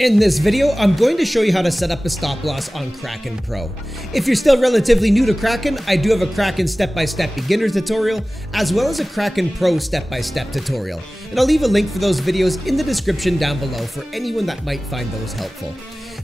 In this video, I'm going to show you how to set up a stop loss on Kraken Pro. If you're still relatively new to Kraken, I do have a Kraken step-by-step beginner tutorial, as well as a Kraken Pro step-by-step -step tutorial, and I'll leave a link for those videos in the description down below for anyone that might find those helpful.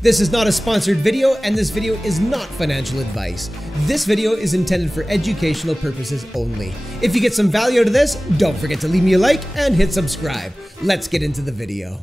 This is not a sponsored video, and this video is not financial advice. This video is intended for educational purposes only. If you get some value out of this, don't forget to leave me a like and hit subscribe. Let's get into the video.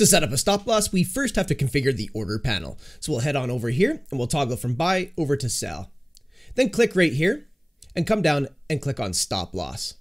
To set up a stop loss, we first have to configure the order panel. So we'll head on over here and we'll toggle from buy over to sell. Then click right here and come down and click on stop loss.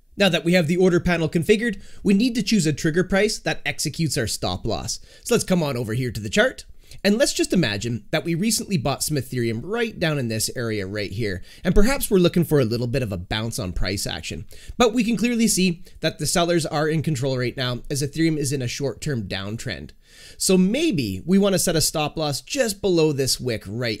Now that we have the order panel configured, we need to choose a trigger price that executes our stop loss. So let's come on over here to the chart and let's just imagine that we recently bought some Ethereum right down in this area right here, and perhaps we're looking for a little bit of a bounce on price action. But we can clearly see that the sellers are in control right now as Ethereum is in a short-term downtrend. So maybe we want to set a stop loss just below this wick right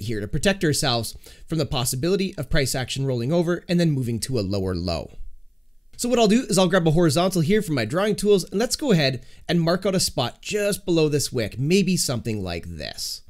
here to protect ourselves from the possibility of price action rolling over and then moving to a lower low. So what I'll do is I'll grab a horizontal here from my drawing tools and let's go ahead and mark out a spot just below this wick, maybe something like this.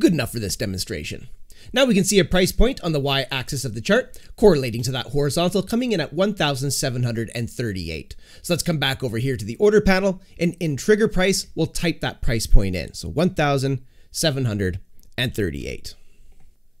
Good enough for this demonstration. Now we can see a price point on the y-axis of the chart correlating to that horizontal coming in at 1,738. So let's come back over here to the order panel and in trigger price, we'll type that price point in. So 1,738.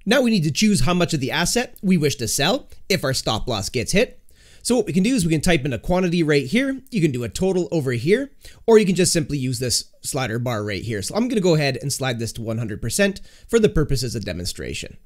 Now we need to choose how much of the asset we wish to sell if our stop loss gets hit. So what we can do is we can type in a quantity right here. You can do a total over here, or you can just simply use this slider bar right here. So I'm going to go ahead and slide this to 100% for the purposes of demonstration.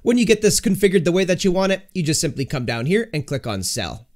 When you get this configured the way that you want it, you just simply come down here and click on sell.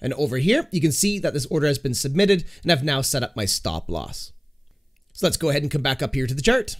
And over here, you can see that this order has been submitted and I've now set up my stop loss. So let's go ahead and come back up here to the chart.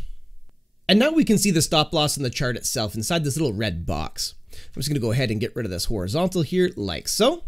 And now we can see the stop loss in the chart itself inside this little red box. I'm just going to go ahead and get rid of this horizontal here like so.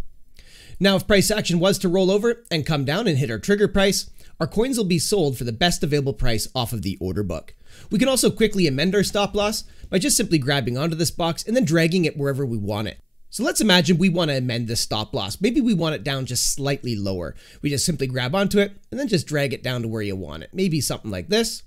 Now, if price action was to roll over and come down and hit our trigger price, our coins will be sold for the best available price off of the order book. We can also quickly amend our stop loss by just simply grabbing onto this box and then dragging it wherever we want it. So let's imagine we want to amend this stop loss. Maybe we want it down just slightly lower. We just simply grab onto it and then just drag it down to where you want it. Maybe something like this.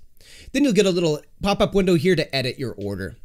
Then you'll get a little pop-up window here to edit your order.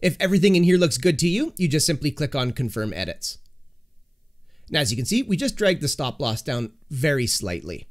If everything in here looks good to you, you just simply click on confirm edits. Now, as you can see, we just dragged the stop loss down very slightly.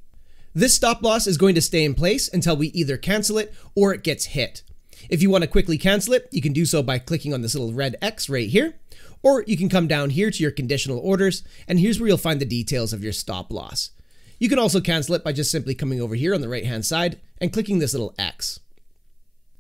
This stop loss is going to stay in place until we either cancel it or it gets hit. If you want to quickly cancel it, you can do so by clicking on this little red X right here, or you can come down here to your conditional orders, and here's where you'll find the details of your stop loss. You can also cancel it by just simply coming over here on the right hand side and clicking this little X.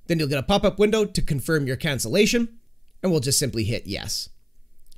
Then you'll get a pop-up window to confirm your cancellation, and we'll just simply hit yes.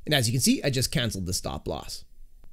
And as you can see, I just canceled the stop loss.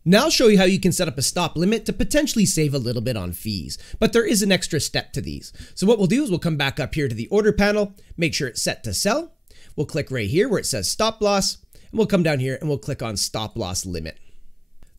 Now I'll show you how you can set up a stop limit to potentially save a little bit on fees, but there is an extra step to these. So what we'll do is we'll come back up here to the order panel, make sure it's set to sell. We'll click right here where it says stop loss, and we'll come down here and we'll click on stop loss limit.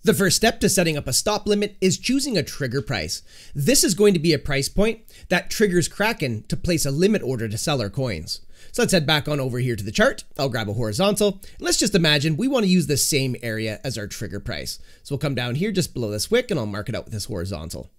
The first step to setting up a stop limit is choosing a trigger price. This is going to be a price point that triggers Kraken to place a limit order to sell our coins. So let's head back on over here to the chart. I'll grab a horizontal. let's just imagine we want to use the same area as our trigger price. So we'll come down here just below this wick and I'll mark it out with this horizontal.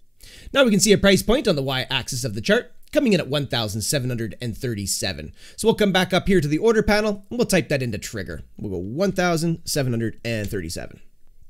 Now we can see a price point on the y-axis of the chart coming in at 1,737. So we'll come back up here to the order panel and we'll type that into trigger. We'll go 1,737.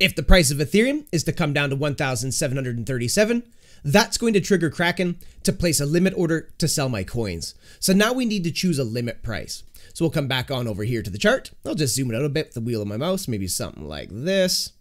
If the price of Ethereum is to come down to 1,737, that's going to trigger Kraken to place a limit order to sell my coins. So now we need to choose a limit price. So we'll come back on over here to the chart. I'll just zoom it out a bit with the wheel of my mouse, maybe something like this.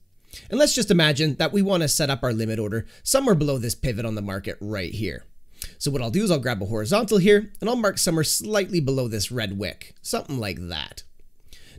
And let's just imagine that we want to set up our limit order somewhere below this pivot on the market right here. So what I'll do is I'll grab a horizontal here and I'll mark somewhere slightly below this red wick, something like that.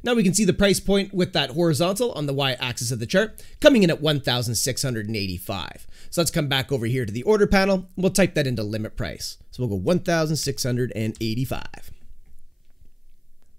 Now we can see the price point with that horizontal on the y-axis of the chart coming in at 1,685. So let's come back over here to the order panel. We'll type that into limit price. So we'll go 1,685.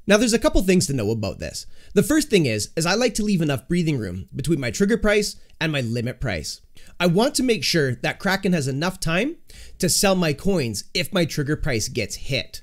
Now there's a couple things to know about this. The first thing is, is I like to leave enough breathing room between my trigger price and my limit price. I want to make sure that Kraken has enough time to sell my coins if my trigger price gets hit.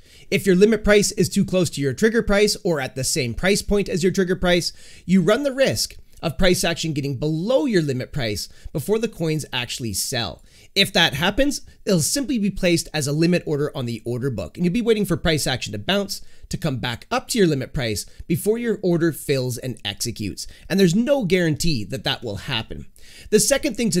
If your limit price is too close to your trigger price or at the same price point as your trigger price, you run the risk of price action getting below your limit price before the coins actually sell. If that happens, it'll simply be placed as a limit order on the order book, and you'll be waiting for price action to bounce to come back up to your limit price before your order fills and executes. And there's no guarantee that that will happen. The second thing to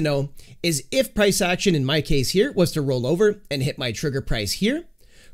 know is if price action in my case here was to roll over and hit my trigger price here,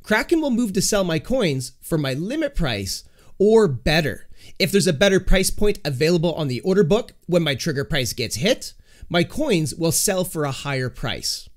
Kraken will move to sell my coins for my limit price or better. If there's a better price point available on the order book when my trigger price gets hit, my coins will sell for a higher price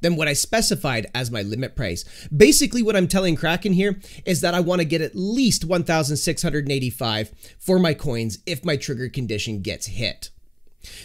than what I specified as my limit price. Basically, what I'm telling Kraken here is that I want to get at least 1,685 for my coins if my trigger condition gets hit.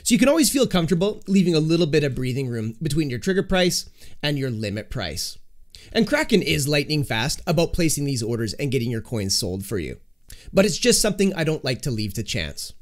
So you can always feel comfortable leaving a little bit of breathing room between your trigger price and your limit price. And Kraken is lightning fast about placing these orders and getting your coins sold for you. But it's just something I don't like to leave to chance.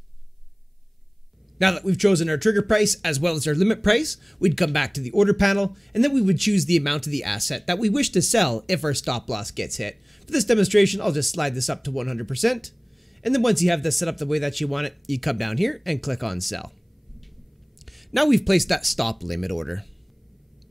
Now that we've chosen our trigger price as well as our limit price, we'd come back to the order panel and then we would choose the amount of the asset that we wish to sell if our stop loss gets hit. For this demonstration, I'll just slide this up to 100%. And then once you have this set up the way that you want it, you come down here and click on sell. Now we've placed that stop limit order.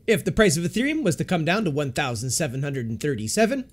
If the price of Ethereum was to come down to 1,737,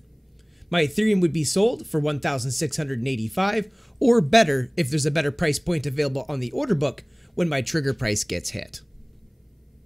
my Ethereum would be sold for 1,685 or better if there's a better price point available on the order book when my trigger price gets hit.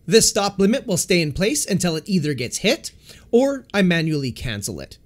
This stop limit will stay in place until it either gets hit or I manually cancel it.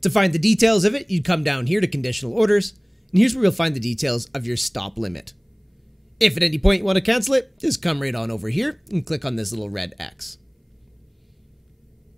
To find the details of it, you'd come down here to conditional orders, and here's where you'll find the details of your stop limit. If at any point you want to cancel it, just come right on over here and click on this little red X.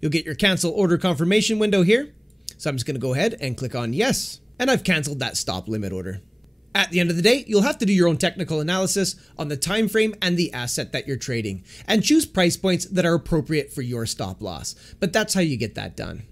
You'll get your cancel order confirmation window here. So I'm just going to go ahead and click on yes. And I've canceled that stop limit order. At the end of the day, you'll have to do your own technical analysis on the time frame and the asset that you're trading and choose price points that are appropriate for your stop loss. But that's how you get that done.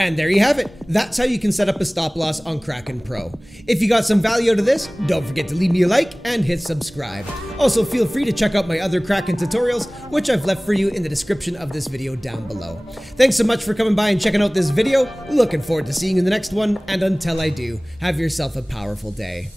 And there you have it. That's how you can set up a stop loss on Kraken Pro. If you got some value out of this, don't forget to leave me a like and hit subscribe. Also, feel free to check out my other Kraken tutorials, which I've left for you in the description of this video down below. Thanks so much for coming by and checking out this video. Looking forward to seeing you in the next one, and until I do, have yourself a powerful day.